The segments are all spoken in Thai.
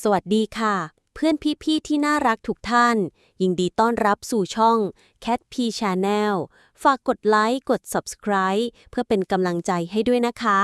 สวัสดีค่ะ เพื่อนพี่ๆที่น่ารักทุกท่าน ยินดีต้อนรับสู่ช่อง Cat P Channel ฝากกดไลค์กด Subscribe เพื่อเป็นกำลังใจให้ด้วยนะคะ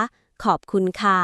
ขอบคุณค่ะ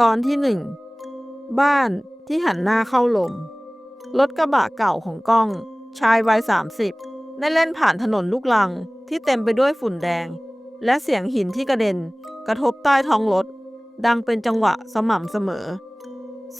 ตอนที่หนึ่งบ้านที่หันหน้าเข้าลม รถกระบะเก่าของก้อง ชายวัยสามสิบได้เล่นผ่านถนนลูกลังที่เต็มไปด้วยฝุ่นแดง และเสียงหินที่กระเด็น กระทบใต้ท้องรถ ดังเป็นจังหวะสม่ำเสมอ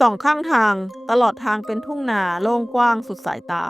สองข้างทางตลอดทางเป็นทุ่งนาโล่งกว้างสุดสายตา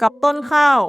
กับต้นข้าว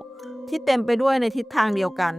ที่เต็มไปด้วยในทิศทางเดียวกัน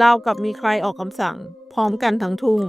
ราวกับมีใครออกคำสั่ง พร้อมกันทั้งทุ่ง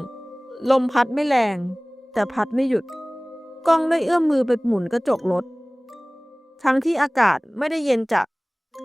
ลมพัดไม่แรง แต่พัดไม่หยุดกล้องได้เอื้อมมือไปหมุนกระจกรถ ทั้งที่อากาศไม่ได้เย็นจัด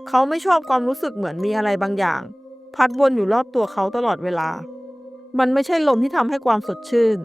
เขาไม่ชอบความรู้สึกเหมือนมีอะไรบางอย่าง พัดวนอยู่รอบตัวเขาตลอดเวลา มันไม่ใช่ลมที่ทำให้ความสดชื่น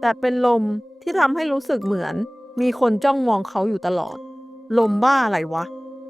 แต่เป็นลมที่ทำให้รู้สึกเหมือน มีคนจ้องมองเขาอยู่ตลอด ลมบ้าอะไรวะ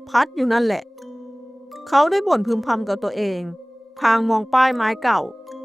พัดอยู่นั่นแหละ เขาได้บ่นพึมพำกับตัวเองพางมองป้ายไม้เก่า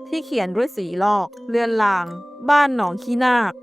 ที่เขียนด้วยสีลอกเรือนลาง บ้านหนองขี้นาค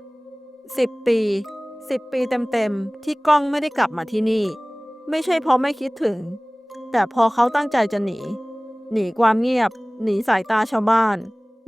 สิบปีสิบปีเต็มๆ ที่กล้องไม่ได้กลับมาที่นี่ ไม่ใช่เพราะไม่คิดถึง แต่พอเขาตั้งใจจะหนี หนีความเงียบ หนีสายตาชาวบ้าน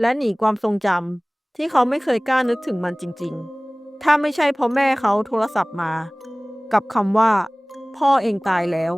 และหนีความทรงจำที่เขาไม่เคยกล้านึกถึงมันจริง ๆ ถ้าไม่ใช่เพราะแม่เขาโทรศัพท์มา กับคำว่า พ่อเองตายแล้ว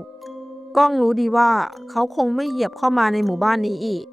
ก้องรู้ดีว่าเขาคงไม่เหยียบเข้ามาในหมู่บ้านนี้อีก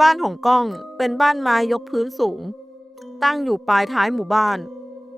บ้านของก้องเป็นบ้านไม้ยกพื้นสูง ตั้งอยู่ปลายท้ายหมู่บ้าน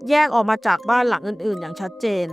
แยกออกมาจากบ้านหลังอื่น ๆ อย่างชัดเจน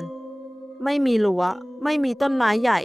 ไม่มีรั้วไม่มีต้นไม้ใหญ่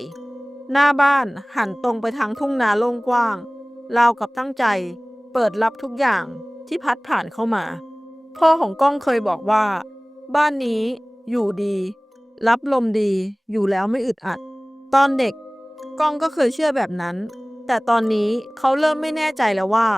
หน้าบ้านหันตรงไปทางทุ่งนาโล่งกว้างราวกับตั้งใจ เปิดรับทุกอย่างที่พัดผ่านเข้ามา พ่อของก้องเคยบอกว่า บ้านนี้อยู่ดี รับลมดีอยู่แล้วไม่อึดอัด ตอนเด็กก้องก็เคยเชื่อแบบนั้น แต่ตอนนี้เขาเริ่มไม่แน่ใจแล้วว่า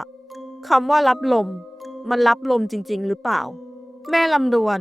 คำว่ารับลม มันรับลมจริง ๆ หรือเปล่า แม่ลำดวน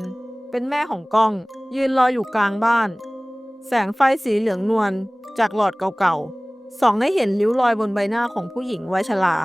เป็นแม่ของก้อง ยืนรออยู่กลางบ้าน แสงไฟสีเหลืองนวลจากหลอดเก่าๆส่องให้เห็นริ้วรอยบนใบหน้าของผู้หญิงวัยชรา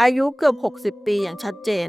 อายุเกือบ 60 ปีอย่างชัดเจน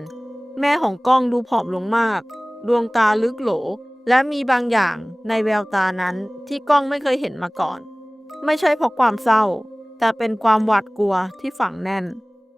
แม่ของก้องดูผอมลงมาก ดวงตาลึกโหล และมีบางอย่างในแววตานั้นที่ก้องไม่เคยเห็นมาก่อน ไม่ใช่เพราะความเศร้า แต่เป็นความหวาดกลัวที่ฝังแน่น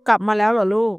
กลับมาแล้วเหรอลูก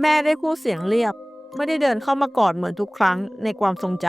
แม่ได้พูดเสียงเรียบ ไม่ได้เดินเข้ามากอดเหมือนทุกครั้งในความทรงจ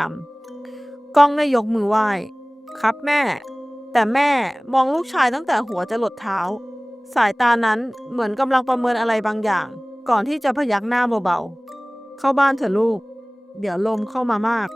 ำก้องได้ยกมือไหว้ ครับแม่ แต่แม่มองลูกชายตั้งแต่หัวจะหลดเท้า สายตานั้นเหมือนกำลังประเมินอะไรบางอย่าง ก่อนที่จะพยักหน้าเบาๆ เข้าบ้านเถอะลูก เดี๋ยวลมเข้ามามาก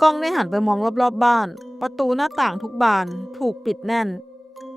กล้องได้หันไปมองรอบๆบบ้าน ประตูหน้าต่างทุกบานถูกปิดแน่น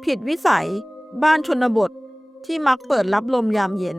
ผิดวิสัย บ้านชนบทที่มักเปิดรับลมยามเย็น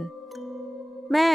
แม่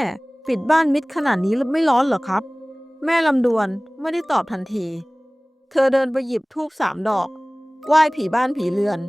ปิดบ้านมิดขนาดนี้ไม่ร้อนเหรอครับ แม่ลำดวนไม่ได้ตอบทันที เธอเดินไปหยิบทูบสามดอกไหว้ผีบ้านผีเรือน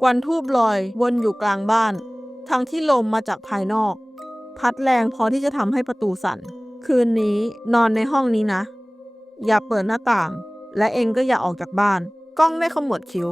กวนทูบลอยวนอยู่กลางบ้าน ทั้งที่ลมมาจากภายนอก พัดแรงพอที่จะทำให้ประตูสั่น คืนนี้นอนในห้องนี้นะ อย่าเปิดหน้าต่าง และเองก็อย่าออกจากบ้าน กล้องได้ขมวดคิ้ว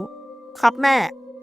ครับแม่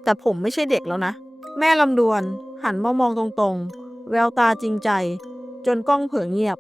แต่ผมไม่ใช่เด็กแล้วนะ แม่ลำดวน หันมามองตรงๆ แววตาจริงใจ จนกล้องเผลอเงียบ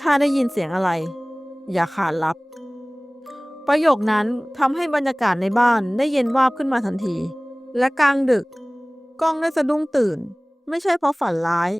ถ้าได้ยินเสียงอะไร อย่าขาดรับ ประโยคนั้นทำให้บรรยากาศในบ้านได้เย็นวาบขึ้นมาทันที และกลางดึก กล้องได้สะดุ้งตื่น ไม่ใช่เพราะฝันร้าย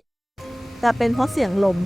แต่เป็นเพราะเสียงลม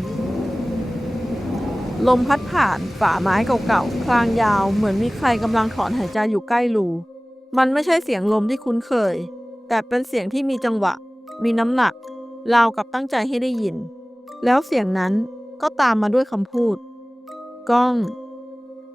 ลมพัดผ่านฝ่าไม้เก่าๆ คลางยาวเหมือนมีใครกำลังถอนหายใจอยู่ใกล้รูมันไม่ใช่เสียงลมที่คุ้นเคย แต่เป็นเสียงที่มีจังหวะ มีน้ำหนักราวกับตั้งใจให้ได้ยิน แล้วเสียงนั้นก็ตามมาด้วยคำพูด ก้อง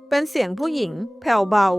เป็นเสียงผู้หญิง แผ่วเบา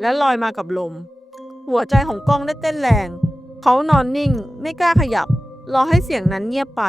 และลอยมากับลม หัวใจของก้องได้เต้นแรง เขานอนนิ่งไม่กล้าขยับ รอให้เสียงนั้นเงียบไป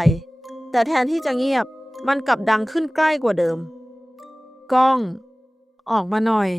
แต่แทนที่จะเงียบมันกลับดังขึ้นใกล้กว่าเดิม ก้อง ออกมาหน่อย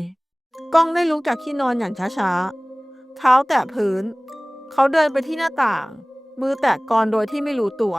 ก้องได้ลุกจากที่นอนอย่างช้าๆ เท้าแตะพื้น เขาเดินไปที่หน้าต่าง มือแตะกรโดยที่ไม่รู้ตัว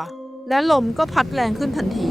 และลมก็พัดแรงขึ้นทันที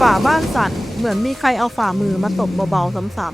ฝาบ้านสั่นเหมือนมีใครเอาฝ่ามือมาตบเบาๆซ้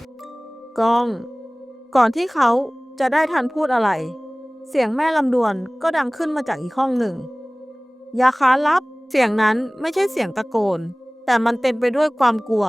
ำๆก้อง ก่อนที่เขาจะได้ทันพูดอะไร เสียงแม่ลำดวนก็ดังขึ้นมาจากอีกห้องหนึ่ง ยาค้ารับ เสียงนั้นไม่ใช่เสียงตะโกน แต่มันเต็มไปด้วยความกลัว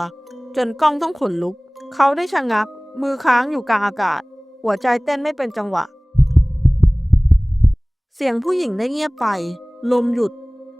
จนกล้องต้องขนลุก เขาได้ชะงัก มือค้างอยู่กลางอากาศ หัวใจเต้นไม่เป็นจังหวะ เสียงผู้หญิงได้เงียบไป ลมหยุด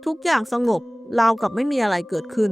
ทุกอย่างสงบราวกับไม่มีอะไรเกิดขึ้น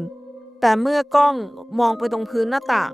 แต่เมื่อกล้องมองไปตรงพื้นหน้าต่าง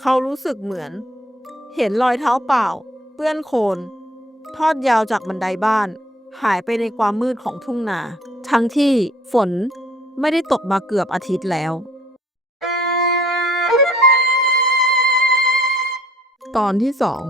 เขารู้สึกเหมือน เห็นรอยเท้าเปล่า เปื้อนโคลนทอดยาวจากบันไดบ้าน หายไปในความมืดของทุ่งนา ทั้งที่ฝน ไม่ได้ตกมาเกือบอาทิตย์แล้ว ตอนที่สอง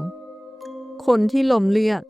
คนที่ลมเรียก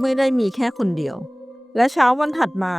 ไม่ได้มีแค่คนเดียว และเช้าวันถัดมา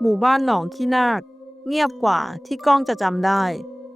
หมู่บ้านหนองขี้นาค เงียบกว่าที่กล้องจะจำได้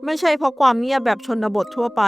ไม่ใช่เพราะความเงียบแบบชนบททั่วไป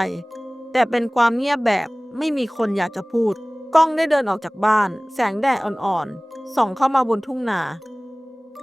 แต่เป็นความเงียบแบบไม่มีคนอยากจะพูด กล้องได้เดินออกจากบ้าน แสงแดดอ่อนๆส่องเข้ามาบนทุ่งนา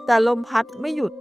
แต่ลมพัดไม่หยุด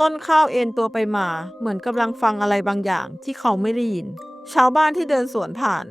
ต้นข้าวเอ็นตัวไปมา เหมือนกำลังฟังอะไรบางอย่างที่เขาไม่ได้ยิน ชาวบ้านที่เดินสวนผ่าน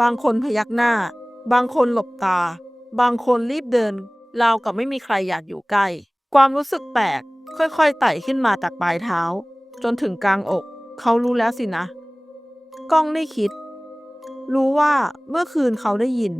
บางคนพยักหน้า บางคนหลบตา บางคนรีบเดินราวกับไม่มีใครอยากอยู่ใกล้ ความรู้สึกแปลกค่อยๆไต่ขึ้นมาจากปลายเท้า จนถึงกลางอก เขารู้แล้วสินะ ก้องได้คิด รู้ว่าเมื่อคืนเขาได้ยิน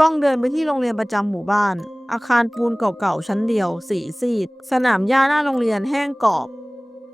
ก้องเดินไปที่โรงเรียนประจำหมู่บ้าน อาคารปูนเก่าๆชั้นเดียว สีซีด สนามหญ้าหน้าโรงเรียนแห้งกรอบ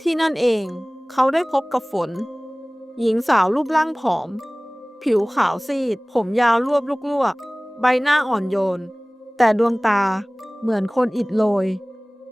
ที่นั่นเอง เขาได้พบกับฝน หญิงสาวรูปร่างผอม ผิวขาวซีด ผมยาวรวบลวกๆใบหน้าอ่อนโยน แต่ดวงตาเหมือนคนอิดโรย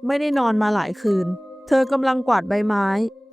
ไม่ได้นอนมาหลายคืน เธอกำลังกวาดใบไม้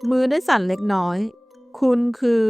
มือได้สั่นเล็กน้อย คุณคือ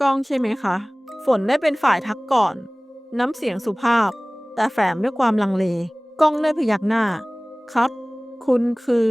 ก้องใช่ไหมคะ ฝนได้เป็นฝ่ายทักก่อน น้ำเสียงสุภาพ แต่แฝงด้วยความลังเลก้องได้พยักหน้า ครับ คุณคือ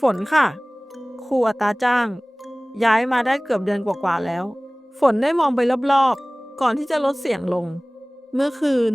ฝนค่ะ ครูอัตราจ้าง ย้ายมาได้เกือบเดือนกว่าๆแล้ว ฝนได้มองไปรอบๆ ก่อนที่จะลดเสียงลง เมื่อคืน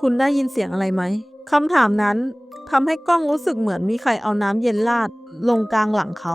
คุณได้ยินเสียงอะไรไหมคำถามนั้นทำให้กล้องรู้สึกเหมือนมีใครเอาน้ำเย็นราดลงกลางหลังเขา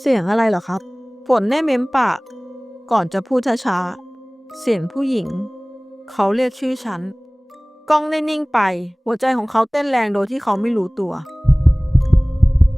เสียงอะไรเหรอครับ ฝนได้เม้มปาก ก่อนจะพูดช้าๆ เสียงผู้หญิง เขาเรียกชื่อฉัน กล้องได้นิ่งไป หัวใจของเขาเต้นแรงโดยที่เขาไม่รู้ตัว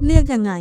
เรียกยังไง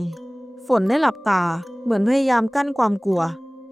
ฝนได้หลับตา เหมือนพยายามกั้นความกลัว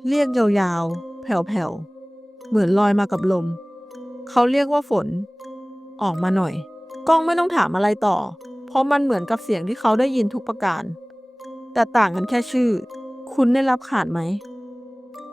เรียกยาวๆ แผ่วๆ เหมือนลอยมากับลม เขาเรียกว่าฝน ออกมาหน่อย กล้องไม่ต้องถามอะไรต่อ เพราะมันเหมือนกับเสียงที่เขาได้ยินทุกประการ แต่ต่างกันแค่ชื่อ คุณได้รับขาดไหม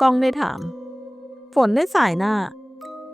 กล้องได้ถาม ฝนได้สายหน้า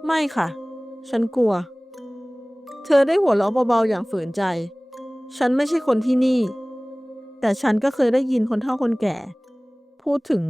ไม่ค่ะ ฉันกลัว เธอได้หัวเราะเบาๆอย่างฝืนใจ ฉันไม่ใช่คนที่นี่ แต่ฉันก็เคยได้ยินคนเฒ่าคนแก่ พูดถึง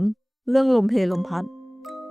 เรื่องลมเพลลมพัด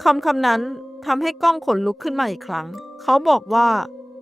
คำคำนั้นทำให้กล้องขนลุกขึ้นมาอีกครั้ง เขาบอกว่า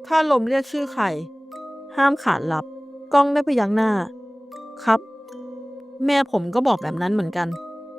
ถ้าลมเรียกชื่อใคร ห้ามขานรับ กล้องได้พยักหน้า ครับ แม่ผมก็บอกแบบนั้นเหมือนกัน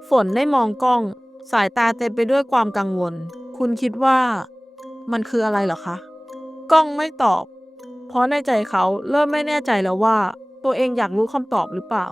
ฝนได้มองกล้อง สายตาเต็มไปด้วยความกังวล คุณคิดว่า มันคืออะไรเหรอคะ กล้องไม่ตอบ เพราะในใจเขาเริ่มไม่แน่ใจแล้วว่า ตัวเองอยากรู้คำตอบหรือเปล่า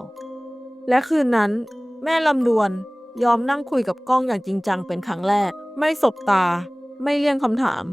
และคืนนั้น แม่ลำดวนยอมนั่งคุยกับกล้องอย่างจริงจังเป็นครั้งแรก ไม่สบตา ไม่เลี่ยงคำถาม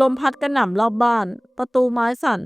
ลมพัดกระหน่ำรอบบ้าน ประตูไม้สั่น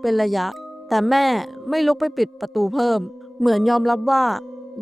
เป็นระยะ แต่แม่ไม่ลุกไปปิดประตูเพิ่ม เหมือนยอมรับว่า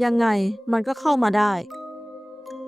ยังไงมันก็เข้ามาได้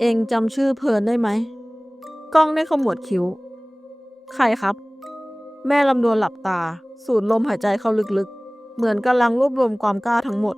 เองจำชื่อเพลินได้ไหมกล้องได้ขมวดคิ้ว ใครครับ แม่ลำดวนหลับตา สูดลมหายใจเข้าลึกๆ เหมือนกำลังรวบรวมความกล้าทั้งหมด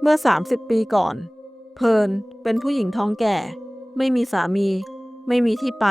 เมื่อ 30 ปีก่อน เพลินเป็นผู้หญิงท้องแก่ ไม่มีสามี ไม่มีที่ไป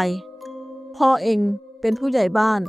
พ่อเองเป็นผู้ใหญ่บ้าน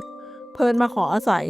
เพลินมาขออาศัย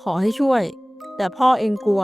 ขอให้ช่วย แต่พ่อเองกลัว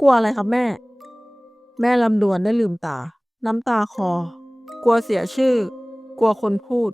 กลัวอะไรครับแม่ แม่ลำดวนได้ลืมตา น้ำตาคอ กลัวเสียชื่อ กลัวคนพูด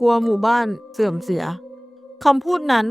กลัวหมู่บ้านเสื่อมเสีย คำพูดนั้น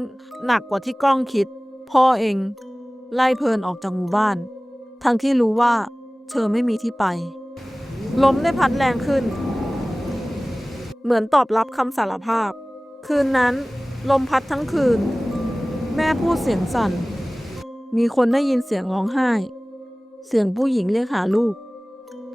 หนักกว่าที่กล้องคิด พ่อเอง ไล่เพลินออกจากหมู่บ้าน ทั้งที่รู้ว่า เธอไม่มีที่ไปลมได้พัดแรงขึ้น เหมือนตอบรับคำสารภาพ คืนนั้น ลมพัดทั้งคืน แม่พูดเสียงสั่น มีคนได้ยินเสียงร้องไห้ เสียงผู้หญิงเรียกหาลูก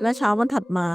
และเช้าวันถัดมา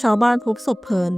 ชาวบ้านพบศพเพลิน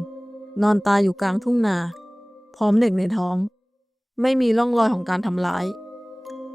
นอนตายอยู่กลางทุ่งนา พร้อมเด็กในท้อง ไม่มีร่องรอยของการทำร้าย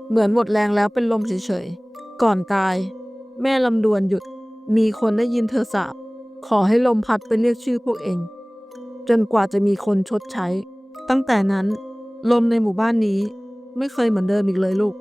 เหมือนหมดแรงแล้วเป็นลมเฉยๆ ก่อนตาย แม่ลำดวนหยุด มีคนได้ยินเธอสาบขอให้ลมพัดไปเรียกชื่อพวกเอง จนกว่าจะมีคนชดใช้ ตั้งแต่นั้น ลมในหมู่บ้านนี้ไม่เคยเหมือนเดิมอีกเลยลูก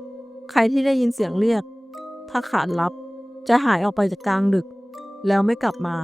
ใครที่ได้ยินเสียงเรียก ถ้าขานรับ จะหายออกไปจากกลางดึก แล้วไม่กลับมา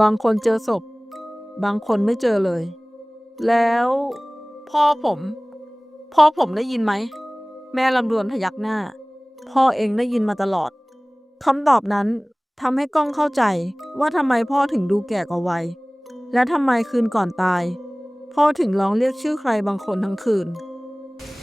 บางคนเจอศพ บางคนไม่เจอเลย แล้วพ่อผม พ่อผมได้ยินไหม แม่ลำดวนพยักหน้า พ่อเองได้ยินมาตลอดคำตอบนั้นทำให้ก้องเข้าใจว่าทำไมพ่อถึงดูแก่กว่าวัย และทำไมคืนก่อนตาย พ่อถึงร้องเรียกชื่อใครบางคนทั้งคืน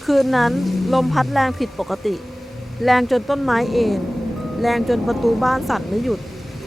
คืนนั้นลมพัดแรงผิดปกติ แรงจนต้นไม้เอ็นแรงจนประตูบ้านสั่นไม่หยุด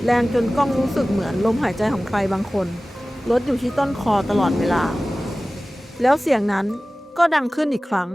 แรงจนก้องรู้สึกเหมือนลมหายใจของใครบางคนลดอยู่ที่ต้นคอตลอดเวลา แล้วเสียงนั้น ก็ดังขึ้นอีกครั้ง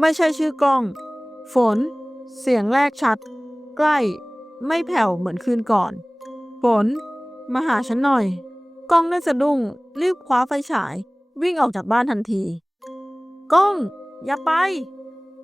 ไม่ใช่ชื่อกล้อง ฝน เสียงแรกชัด ใกล้ ไม่แผ่วเหมือนคืนก่อน ฝน มาหาฉันหน่อย กล้องได้สะดุ้ง รีบคว้าไฟฉาย วิ่งออกจากบ้านทันที กล้อง อย่าไป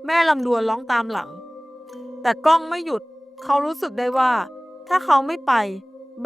แม่ลำดวนร้องตามหลัง แต่กล้องไม่หยุด เขารู้สึกได้ว่า ถ้าเขาไม่ไป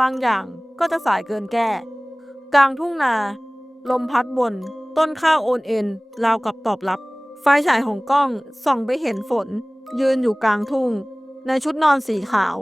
บางอย่างก็จะสายเกินแก้ กลางทุ่งนา ลมพัดบน ต้นข้าวโอนเอ็นราวกับตอบรับ ไฟฉายของกล้องส่องไปเห็นฝน ยืนอยู่กลางทุ่ง ในชุดนอนสีขาว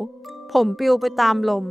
ผมปลิวไปตามลม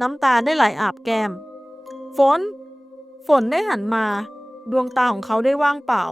น้ำตาได้ไหลอาบแก้ม ฝน ฝนได้หันมา ดวงตาของเขาได้ว่างเปล่า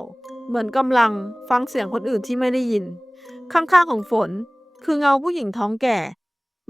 เหมือนกำลังฟังเสียงคนอื่นที่ไม่ได้ยิน ข้างๆของฝน คือเงาผู้หญิงท้องแก่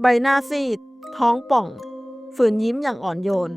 ใบหน้าซีด ท้องป่อง ฝืนยิ้มอย่างอ่อนโยน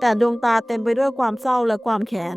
แต่ดวงตาเต็มไปด้วยความเศร้าและความแค้น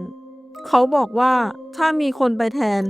เขาบอกว่าถ้ามีคนไปแทน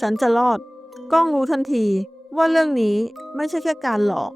ฉันจะรอดก้องรู้ทันทีว่าเรื่องนี้ไม่ใช่แค่การหลอก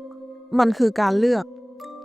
มันคือการเลือก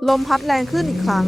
ลมพัดแรงขึ้นอีกครั้ง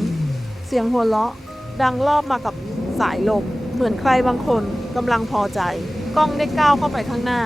เสียงหัวเราะ ดังรอบมากับสายลม เหมือนใครบางคนกำลังพอใจก้องได้ก้าวเข้าไปข้างหน้า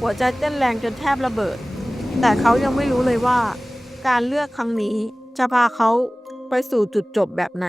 หัวใจเต้นแรงจนแทบระเบิด แต่เขายังไม่รู้เลยว่า การเลือกครั้งนี้จะพาเขาไปสู่จุดจบแบบไหน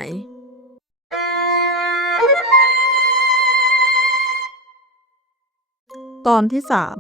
ตอนที่สาม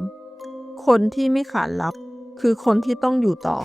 คนที่ไม่ขานรับ คือคนที่ต้องอยู่ต่อ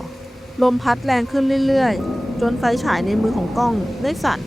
ลมพัดแรงขึ้นเรื่อยๆ จนไฟฉายในมือของกล้องได้สั่น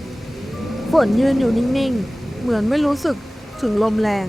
ฝนยืนอยู่นิ่งๆ เหมือนไม่รู้สึกถึงลมแรง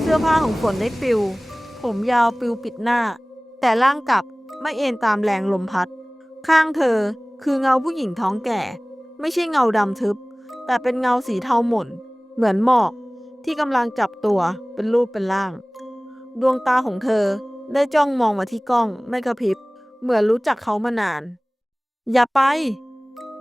เสื้อผ้าของฝนได้ปลิว ผมยาวปลิวปิดหน้า แต่ร่างกลับไม่เอ็นตามแรงลมพัด ข้างเธอคือเงาผู้หญิงท้องแก่ ไม่ใช่เงาดำทึบ แต่เป็นเงาสีเทาหม่น เหมือนหมอกที่กำลังจับตัวเป็นรูปเป็นร่าง ดวงตาของเธอได้จ้องมองมาที่กล้องไม่กระพริบ เหมือนรู้จักเขามานาน อย่าไป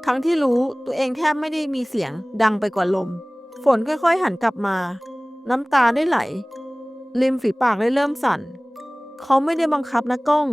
ทั้งที่รู้ตัวเองแทบไม่ได้มีเสียงดังไปกว่าลม ฝนค่อยๆ หันกลับมา น้ำตาได้ไหล ริมฝีปากได้เริ่มสั่น เขาไม่ได้บังคับนะกล้อง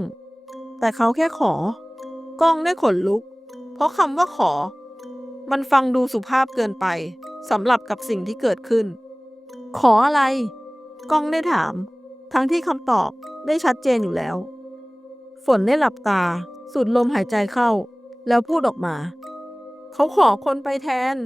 แต่เขาแค่ขอ กล้องได้ขนลุก เพราะคำว่าขอ มันฟังดูสุภาพเกินไปสำหรับกับสิ่งที่เกิดขึ้น ขออะไร กล้องได้ถาม ทั้งที่คำตอบได้ชัดเจนอยู่แล้ว ฝนได้หลับตา สูดลมหายใจเข้า แล้วพูดออกมา เขาขอคนไปแทน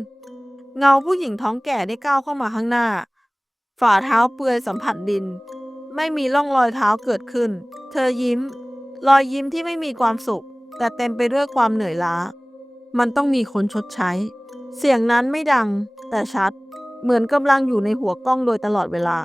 เงาผู้หญิงท้องแก่ได้ก้าวเข้ามาข้างหน้า ฝ่าเท้าเปือยสัมผัสดิน ไม่มีร่องรอยเท้าเกิดขึ้น เธอยิ้ม รอยยิ้มที่ไม่มีความสุข แต่เต็มไปด้วยความเหนื่อยล้า มันต้องมีคนชดใช้ เสียงนั้นไม่ดัง แต่ชัด เหมือนกำลังอยู่ในหัวกล้องโดยตลอดเวลา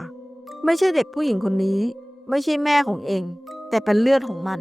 ไม่ใช่เด็กผู้หญิงคนนี้ ไม่ใช่แม่ของเอง แต่เป็นเลือดของมัน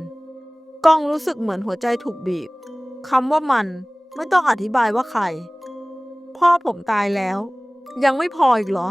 กล้องรู้สึกเหมือนหัวใจถูกบีบคำว่ามันไม่ต้องอธิบายว่าใคร พ่อผมตายแล้ว ยังไม่พออีกเหรอ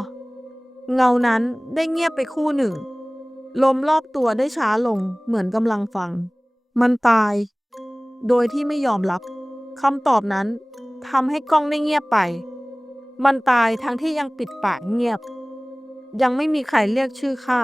เงานั้นได้เงียบไปคู่หนึ่ง ลมรอบตัวได้ช้าลงเหมือนกำลังฟัง มันตาย โดยที่ไม่ยอมรับคำตอบนั้นทำให้กล้องได้เงียบไป มันตายทั้งที่ยังปิดปากเงียบ ยังไม่มีใครเรียกชื่อข้า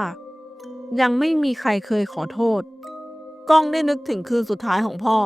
ยังไม่มีใครเคยขอโทษกล้องได้นึกถึงคืนสุดท้ายของพ่อ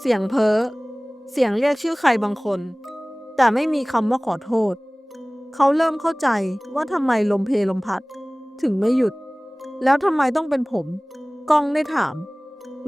เสียงเพ้อ เสียงเรียกชื่อใครบางคน แต่ไม่มีคำว่าขอโทษ เขาเริ่มเข้าใจว่าทำไมลมเพลลมพัด ถึงไม่หยุด แล้วทำไมต้องเป็นผมกล้องได้ถาม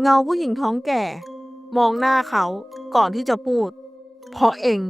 เงาผู้หญิงท้องแก่ มองหน้าเขาก่อนที่จะพูด เพราะเอง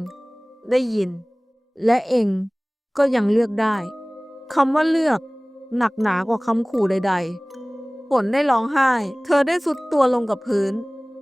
ได้ยิน และเองก็ยังเลือกได้ คำว่าเลือก หนักหนากว่าคำขู่ใด ๆ ฝนได้ร้องไห้ เธอได้สุดตัวลงกับพื้น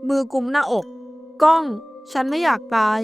มือกุมหน้าอก ก้อง ฉันไม่อยากตาย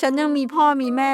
ฉันยังมีพ่อมีแม่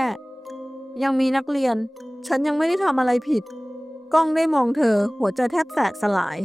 ยังมีนักเรียน ฉันยังไม่ได้ทำอะไรผิด ก้องได้มองเธอ หัวใจแทบแตกสลาย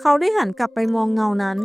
เขาได้หันกลับไปมองเงานั้น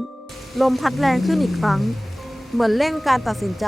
ลมพัดแรงขึ้นอีกครั้ง เหมือนเร่งการตัดสินใจ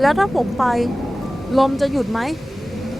แล้วถ้าผมไป ลมจะหยุดไหม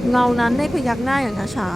เงานั้นได้พยักหน้าอย่างช้า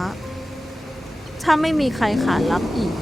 ๆ ถ้าไม่มีใครขานรับอีก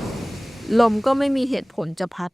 ลมก็ไม่มีเหตุผลจะพัด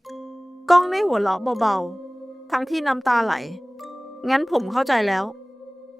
กล้องได้หัวเราะเบาๆ ทั้งที่น้ำตาไหล งั้นผมเข้าใจแล้ว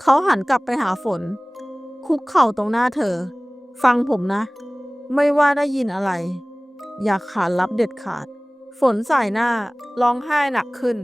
เขาหันกลับไปหาฝน คุกเข่าตรงหน้าเธอ ฟังผมนะ ไม่ว่าได้ยินอะไร อย่าขานรับเด็ดขาด ฝนใส่หน้าร้องไห้หนักขึ้น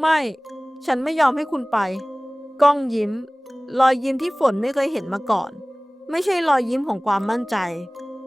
ไม่ ฉันไม่ยอมให้คุณไปก้องยิ้ม รอยยิ้มที่ฝนไม่เคยเห็นมาก่อน ไม่ใช่รอยยิ้มของความมั่นใจ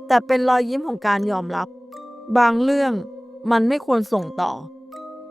แต่เป็นรอยยิ้มของการยอมรับ บางเรื่องมันไม่ควรส่งต่อ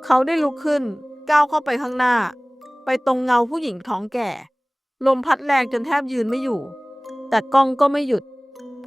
เขาได้ลุกขึ้นก้าวเข้าไปข้างหน้า ไปตรงเงาผู้หญิงท้องแก่ ลมพัดแรงจนแทบยืนไม่อยู่ แต่กล้องก็ไม่หยุด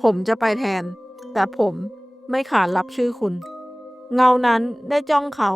ผมจะไปแทน แต่ผมไม่ขานรับชื่อคุณ เงานั้นได้จ้องเขา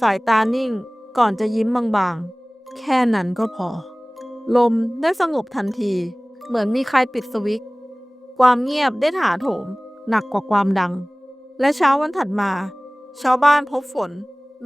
สายตานิ่งก่อนจะยิ้มบางๆ แค่นั้นก็พอ ลมได้สงบทันที เหมือนมีใครปิดสวิตช์ความเงียบได้ถาโถม หนักกว่าความดัง และเช้าวันถัดมา ชาวบ้านพบฝน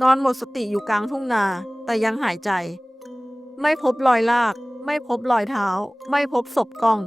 นอนหมดสติอยู่กลางทุ่งนาแต่ยังหายใจ ไม่พบรอยลาก ไม่พบรอยเท้า ไม่พบศพกล้อง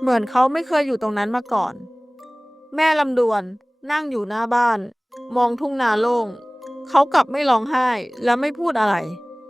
เหมือนเขาไม่เคยอยู่ตรงนั้นมาก่อน แม่ลำดวนนั่งอยู่หน้าบ้าน มองทุ่งนาโล่ง เขากลับไม่ร้องไห้และไม่พูดอะไร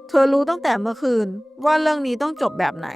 เธอรู้ตั้งแต่เมื่อคืนว่าเรื่องนี้ต้องจบแบบไหน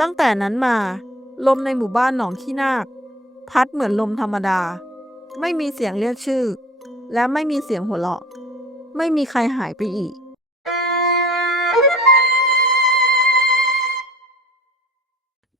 ตั้งแต่นั้นมา ลมในหมู่บ้านหนองขี้นาค พัดเหมือนลมธรรมดา ไม่มีเสียงเรียกชื่อ และไม่มีเสียงหัวเราะ ไม่มีใครหายไปอีก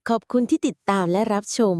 ขอบคุณที่ติดตามและรับชม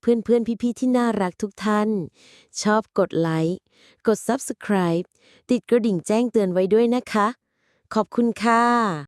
เพื่อนๆ พี่ๆ ที่น่ารักทุกท่าน ชอบกดไลค์ กด Subscribe ติดกระดิ่งแจ้งเตือนไว้ด้วยนะคะ ขอบคุณค่ะ